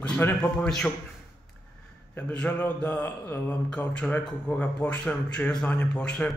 Gospodine Popoviću, ja bih želeo da vam kao čoveku koga poštujem, čije znanje poštujem,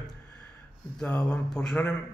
da vam poželim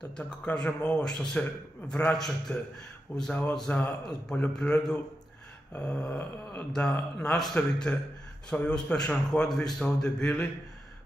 da tako kažem ovo što se vraćate u Zavod za poljoprivredu, da nastavite svoj uspešan hod, vi ste ovde bili,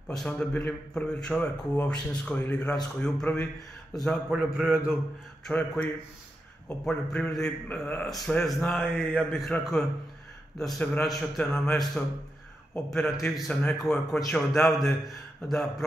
pa ste onda bili prvi čovek u opštinskoj ili gradskoj upravi za poljoprivredu, čovek koji o poljoprivredi e, sve zna i ja bih rekao da se vraćate na mesto operativca nekoga ko će odavde da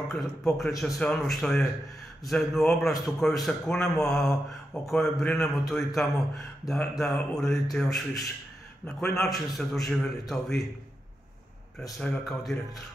pokreće sve ono što je za jednu oblast u koju se kunemo, a o kojoj brinemo tu i tamo da, da uradite još više. Na koji način ste doživjeli to vi, pre svega kao direktor,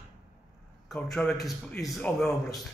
kao čovek iz, iz ove oblasti?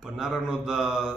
Pa naravno da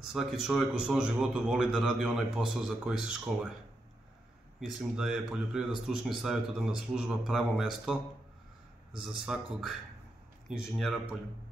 svaki čovjek u svom životu voli da radi onaj posao za koji se školuje. Mislim da je poljoprivreda stručni savjetodavna služba pravo mesto za svakog inženjera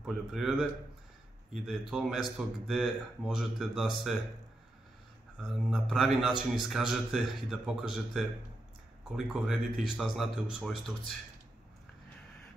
poljoprivrede i da je to mesto gde možete da se na pravi način iskažete i da pokažete koliko vredite i šta znate u svojoj struci.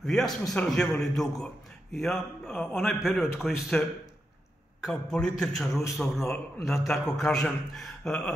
Vi ja smo sarađevali dugo. Ja, onaj period koji ste kao političar uslovno, da tako kažem,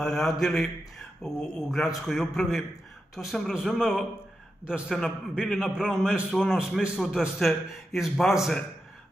radili u, u gradskoj upravi, to sam razumeo da ste na, bili na pravom mestu u onom smislu da ste iz baze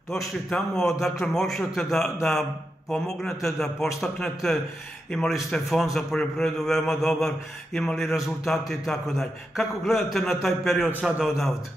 došli tamo, dakle možete da, da pomognete, da postaknete, imali ste fond za poljoprivredu veoma dobar, imali rezultati i tako dalje. Kako gledate na taj period sada odavde? E,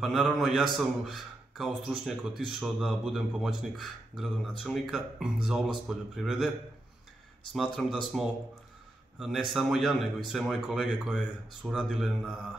pa naravno, ja sam kao stručnjak otišao da budem pomoćnik gradonačelnika za oblast poljoprivrede. Smatram da smo, ne samo ja, nego i sve moje kolege koje su radile na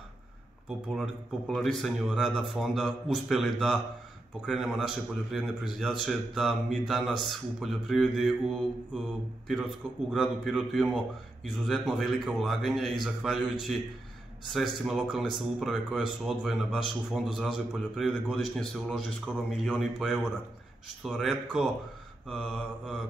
popular, popularisanju rada fonda, uspeli da pokrenemo naše poljoprivredne proizvodjače, da mi danas u poljoprivredi u, u, Pirotsko, u gradu Pirotu imamo izuzetno velika ulaganja i zahvaljujući sredstvima lokalne samouprave koja su odvojena baš u Fondu za razvoj poljoprivrede, godišnje se uloži skoro milion i po eura, što redko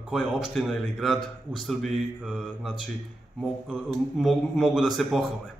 koja opština ili grad u Srbiji znači, mogu, mogu da se pohvale.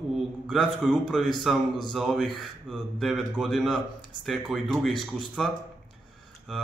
U gradskoj upravi sam za ovih 9 godina stekao i druge iskustva,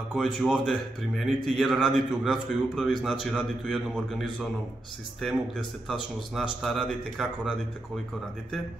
koje ću ovde primeniti, jer raditi u gradskoj upravi znači raditi u jednom organizovanom sistemu gde se tačno zna šta radite, kako radite, koliko radite.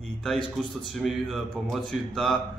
I ta iskustva će mi pomoći da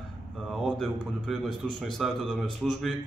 ovde u Poljoprivrednoj stručnoj savjetodavnoj službi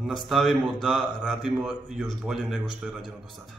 nastavimo da radimo još bolje nego što je rađeno do sada.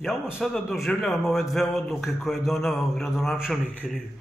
Ja ovo sada doživljavam ove dve odluke koje je donao gradonačelnik ili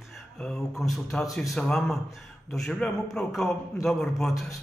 u konsultaciji sa vama, doživljavam upravo kao dobar potez.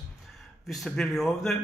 Vi ste bili ovde, uh,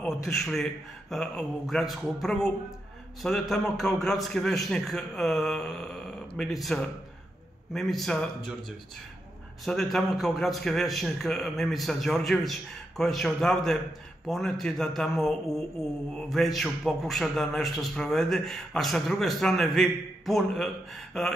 otišli uh, u gradsku upravu, sada je tamo kao gradski vešnik uh, Milica Mimica Đorđević. Sada je tamo kao gradski vešnik Mimica Đorđević, koja će odavde poneti da tamo u, u veću pokuša da nešto sprovede, a sa druge strane vi pun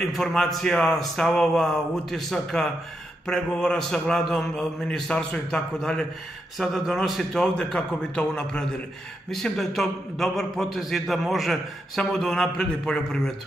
informacija, stavova, utisaka, pregovora sa vladom, ministarstvom i tako dalje, sada donosite ovde kako bi to unapredili. Mislim da je to dobar potez i da može samo da unapredi poljoprivredu.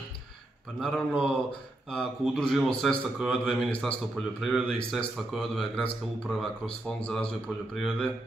Pa naravno, ako udružimo sredstva koje odvaje Ministarstvo poljoprivrede i sredstva koje odvaja Gradska uprava kroz Fond za razvoj poljoprivrede,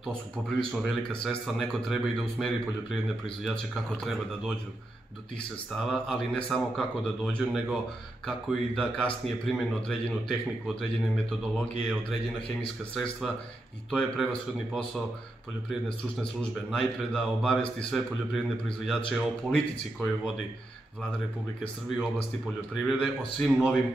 to su poprilično velika sredstva, neko treba i da usmeri poljoprivredne proizvodjače kako treba da dođu do tih sredstava, ali ne samo kako da dođu, nego kako i da kasnije primenu određenu tehniku, određene metodologije, određena hemijska sredstva i to je prevashodni posao poljoprivredne stručne službe. Najpre da obavesti sve poljoprivredne proizvodjače o politici koju vodi Vlada Republike Srbije u oblasti poljoprivrede, o svim novim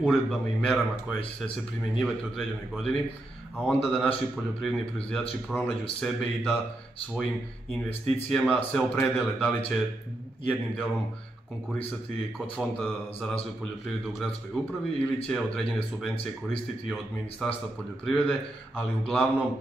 uredbama i merama koje će se primenjivati u određenoj godini, a onda da naši poljoprivredni proizvodjači pronađu sebe i da svojim investicijama se opredele da li će jednim delom konkurisati kod Fonda za razvoj poljoprivrede u gradskoj upravi ili će određene subvencije koristiti od Ministarstva poljoprivrede, ali uglavnom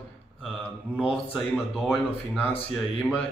novca ima dovoljno, financija ima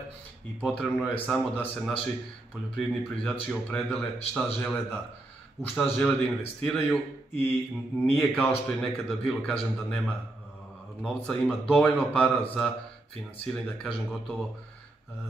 i potrebno je samo da se naši poljoprivredni proizvođači opredele šta žele da u šta žele da investiraju i nije kao što je nekada bilo, kažem da nema novca, ima dovoljno para za finansiranje, da kažem gotovo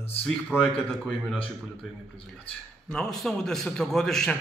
svih projekata koje imaju naši poljoprivredni proizvođači. Na osnovu desetogodišnjeg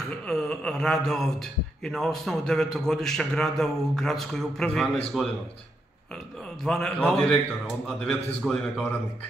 rada ovde i na osnovu devetogodišnjeg rada u gradskoj upravi... 12 godina ovde. 12, kao na... direktor, a 19 godina kao radnik.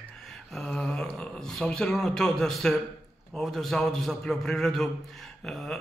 S obzirom na to da ste ovde u Zavodu za poljoprivredu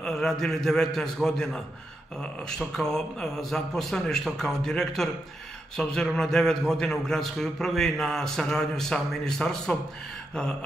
radili 19 godina, što kao zaposleni, što kao direktor, s obzirom na 9 godina u gradskoj upravi i na saradnju sa ministarstvom,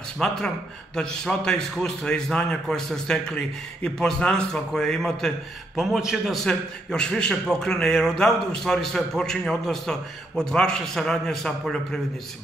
smatram da će sva ta iskustva i znanja koje ste stekli i poznanstva koje imate pomoći da se još više pokrene, jer odavde u stvari sve počinje, odnosno od vaše saradnje sa poljoprivrednicima.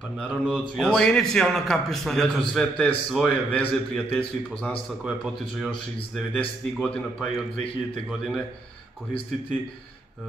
Pa naravno... Ja, Ovo je inicijalna kapisla. Ja ću sve te svoje veze, prijateljstva i poznanstva koje potiču još iz 90. godina pa i od 2000. godine koristiti e,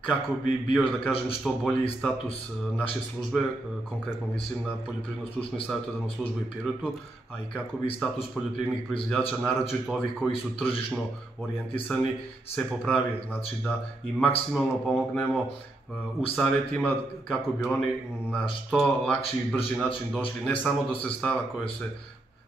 kako bi bio, da kažem, što bolji status e, naše službe, e, konkretno mislim na poljoprivrednu stručnu i savjetodavnu službu i Pirotu, a i kako bi status poljoprivrednih proizvođača, naročito ovih koji su tržišno orijentisani, se popravi. Znači da i maksimalno pomognemo e, u savjetima kako bi oni na što lakši i brži način došli ne samo do sredstava koje se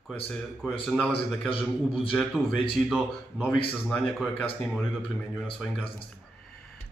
koje se, koje se nalazi, da kažem, u budžetu, već i do novih saznanja koje kasnije moraju da primenjuju na svojim gazdinstvima.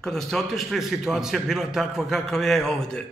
Kada ste otišli, situacija bila takva kakav je ovde. E,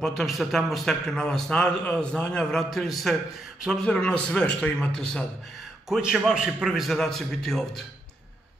potom ste tamo stekli nova znanja, vratili se, s obzirom na sve što imate sad. Koji će vaši prvi zadaci biti ovde?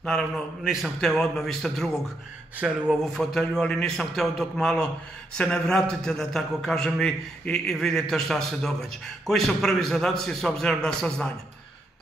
Naravno, nisam hteo odmah, vi ste drugog seli u ovu fotelju, ali nisam hteo dok malo se ne vratite, da tako kažem, i, i, i vidite šta se događa. Koji su prvi zadaci s obzirom na saznanja?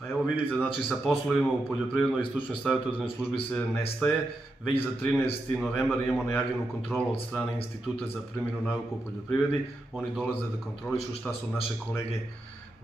Pa evo vidite, znači sa poslovima u poljoprivrednoj i stručnoj savjetodavnoj službi se nestaje. Već za 13. novembar imamo najavljenu kontrolu od strane Instituta za primjenu nauku o poljoprivredi. Oni dolaze da kontrolišu šta su naše kolege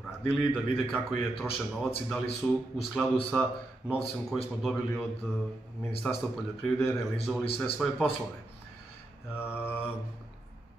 uradili, da vide kako je trošen novac i da li su u skladu sa novcem koji smo dobili od e, Ministarstva poljoprivrede realizovali sve svoje poslove.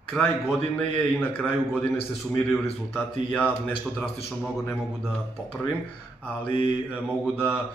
E, kraj godine je i na kraju godine se sumiraju rezultati. Ja nešto drastično mnogo ne mogu da popravim, ali e, mogu da,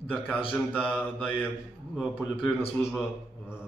da kažem da, da je poljoprivredna služba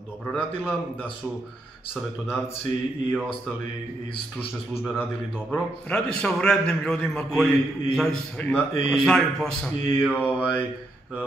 dobro radila, da su savetodavci i ostali iz stručne službe radili dobro. Radi se o vrednim ljudima koji I, i, zaista na, i, znaju posao. I ovaj,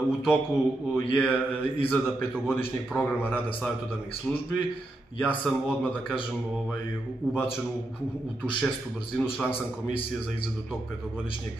u toku je izrada petogodišnjeg programa rada savetodavnih službi. Ja sam odmah, da kažem, ovaj, ubačen u, u, u tu šestu brzinu, član sam komisije za izradu tog petogodišnjeg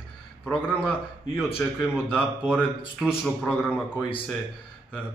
programa i očekujemo da, pored stručnog programa koji se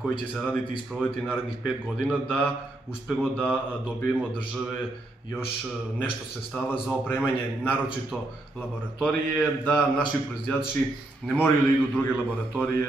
koji će se raditi i sprovoditi narednih pet godina, da uspemo da dobijemo od države još nešto sredstava za opremanje, naročito laboratorije, da naši proizvođači ne moraju da idu u druge laboratorije,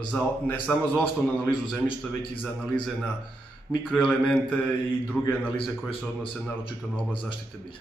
za, ne samo za osnovnu analizu zemljišta, već i za analize na mikroelemente i druge analize koje se odnose naročito na oblast zaštite bilja.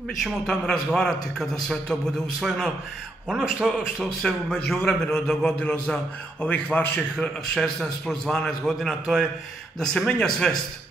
Mi ćemo o tom razgovarati kada sve to bude usvojeno. Ono što, što se umeđu vremenu dogodilo za ovih vaših 16 plus 12 godina, to je da se menja svest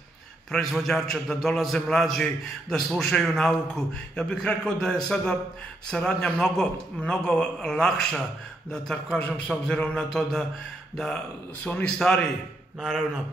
proizvođača, da dolaze mlađi, da slušaju nauku. Ja bih rekao da je sada saradnja mnogo, mnogo lakša, da tako kažem, s obzirom na to da, da su oni stariji, naravno,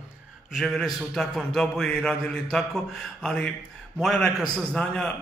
živjeli su u takvom dobu i radili tako, ali moja neka saznanja,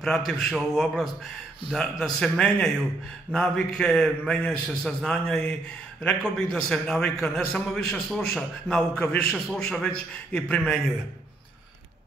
prativši ovu oblast, da, da se menjaju navike, menjaju se saznanja i rekao bih da se navika ne samo više sluša, nauka više sluša, već i primenjuje.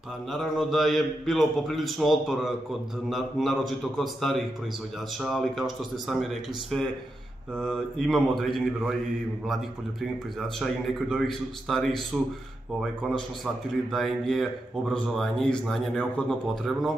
Pa naravno da je bilo poprilično otpora kod, naročito kod starijih proizvođača, ali kao što ste sami rekli, sve e, imamo određeni broj mladih poljoprivrednih proizvođača i neki od ovih starijih su ovaj, konačno shvatili da im je obrazovanje i znanje neophodno potrebno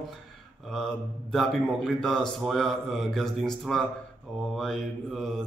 da bi mogli da svoja gazdinstva ovaj,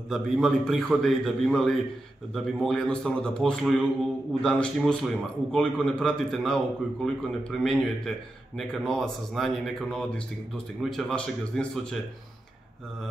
da bi imali prihode i da bi imali da bi mogli jednostavno da posluju u, u današnjim uslovima. Ukoliko ne pratite nauku i ukoliko ne primenjujete neka nova saznanja i neka nova dostignuća, vaše gazdinstvo će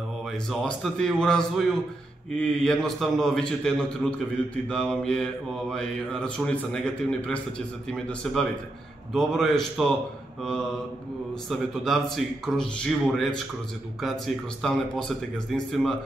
ovaj, zaostati u razvoju i jednostavno vi ćete jednog trenutka videti da vam je ovaj, računica negativna i prestaće sa time da se bavite. Dobro je što uh, savjetodavci kroz živu reč, kroz edukacije, kroz stalne posete gazdinstvima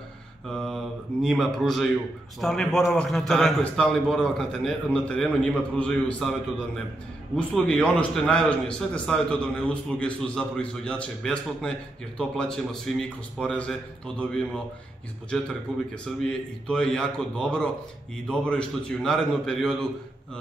njima pružaju... Stalni boravak na terenu. Tako je, stalni boravak na, tene, na terenu, njima pružaju savjetodavne usluge i ono što je najvažnije, sve te savjetodavne usluge su za proizvođače besplatne, jer to plaćamo svi mi kroz poreze, to dobijemo iz budžeta Republike Srbije i to je jako dobro i dobro je što će u narednom periodu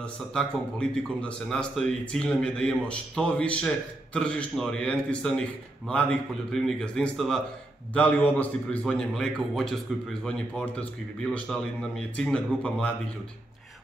sa takvom politikom da se nastavi i cilj nam je da imamo što više tržišno orijentisanih mladih poljoprivrednih gazdinstava, da li u oblasti proizvodnje mleka, u voćarskoj proizvodnji, povrtarskoj ili bilo šta, ali nam je ciljna grupa mladih ljudi.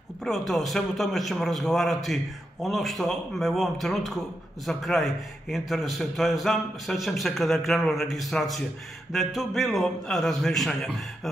Upravo to, svemu tome ćemo razgovarati. Ono što me u ovom trenutku za kraj interesuje, to je, znam, sećam se kada je krenula registracija, da je tu bilo razmišljanja. E,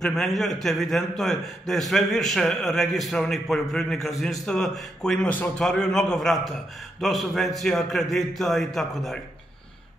primenjujete, evidentno je da je sve više registrovanih poljoprivrednih gazdinstava kojima se otvaraju mnogo vrata, do subvencija, kredita i tako dalje.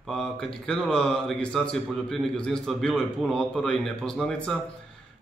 Pa kad je krenula registracija poljoprivrednih gazdinstva, bilo je puno otpora i nepoznanica,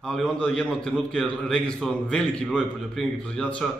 ali onda jednog trenutka je registrovan veliki broj poljoprivrednih proizvođača, e,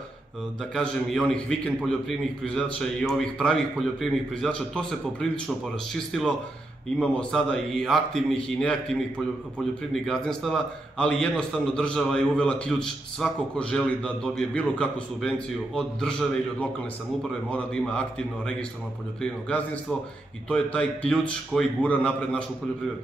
da kažem i onih vikend poljoprivrednih proizvođača i ovih pravih poljoprivrednih proizvođača, to se poprilično poraščistilo, imamo sada i aktivnih i neaktivnih poljoprivrednih gazdinstava, ali jednostavno država je uvela ključ svako ko želi da dobije bilo kakvu subvenciju od države ili od lokalne samuprave mora da ima aktivno registrovano poljoprivredno gazdinstvo i to je taj ključ koji gura napred našu poljoprivredu.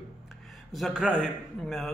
Za kraj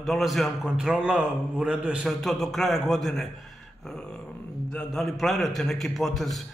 dolazi vam kontrola, u redu je sve to do kraja godine. E, da, da li planirate neki potez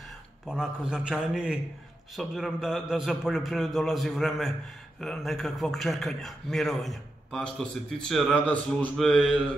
onako značajniji, s obzirom da, da za poljoprivredu dolazi vreme nekakvog čekanja, mirovanja? Pa što se tiče rada službe,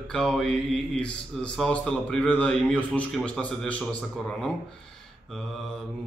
kao i, i, i sva ostala privreda, i mi osluškujemo šta se dešava sa koronom.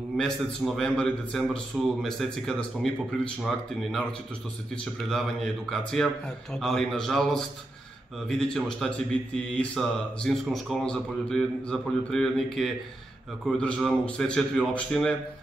Mesec novembar i decembar su meseci kada smo mi poprilično aktivni, naročito što se tiče predavanja i edukacija, e, ali nažalost vidjet ćemo šta će biti i sa zimskom školom za, poljoprivred, za poljoprivrednike koju održavamo u sve četiri opštine,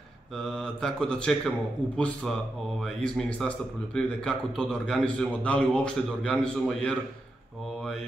tako da čekamo upustva ovaj, iz Ministarstva poljoprivrede kako to da organizujemo, da li uopšte da organizujemo, jer ovaj,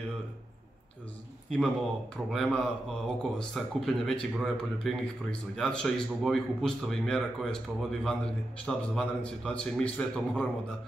imamo problema oko sakupljanja većeg broja poljoprivrednih proizvođača i zbog ovih upustava i mera koje sprovodi vanredni štab za vanredne situacije, mi sve to moramo da,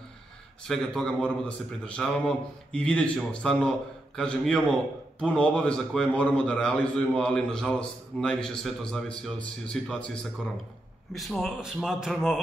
svega toga moramo da se pridržavamo i vidjet ćemo, stvarno, kažem, imamo puno obaveza koje moramo da realizujemo, ali nažalost najviše sve to zavisi od situacije sa koronom. Mi smo, smatramo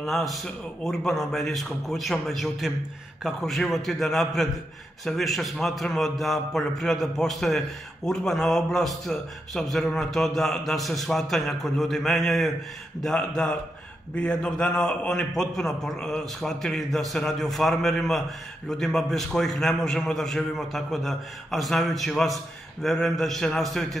nas urbanom medijskom kućom, međutim, kako život ide napred, sve više smatramo da poljoprivreda postaje urbana oblast, s obzirom na to da, da se shvatanja kod ljudi menjaju, da, da bi jednog dana oni potpuno shvatili da se radi o farmerima, ljudima bez kojih ne možemo da živimo, tako da, a znajući vas, verujem da ćete nastaviti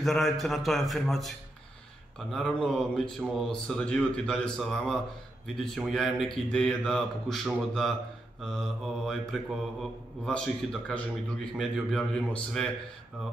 da radite na toj afirmaciji. Pa naravno, mi ćemo sarađivati dalje sa vama, vidjet ćemo, ja imam neke ideje da pokušamo da ovaj, preko vaših, da kažem, i drugih medija objavljujemo sve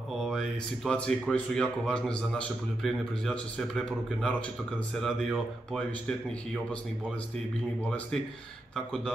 ovaj, situacije koje su jako važne za naše poljoprivredne proizvođače, sve preporuke, naročito kada se radi o pojavi štetnih i opasnih bolesti i biljnih bolesti. Tako da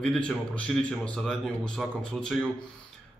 vidjet ćemo, proširit ćemo saradnju u svakom slučaju,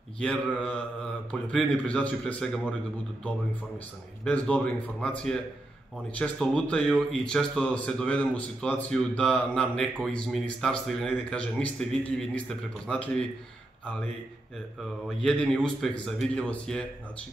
jer poljoprivredni proizvođači pre svega moraju da budu dobro informisani. Bez dobre informacije, Oni često lutaju i često se dovedemo u situaciju da nam neko iz ministarstva ili negde kaže niste vidljivi, niste prepoznatljivi, ali e, jedini uspeh za vidljivost je znači,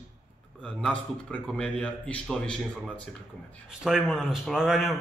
nastup preko medija i što više informacije preko medija. Stojimo na raspolaganju,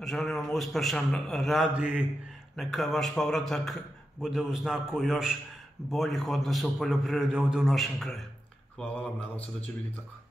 želim vam uspešan rad i neka vaš povratak bude u znaku još boljih odnosa u poljoprivredi ovde u našem kraju. Hvala vam, nadam se da će biti tako.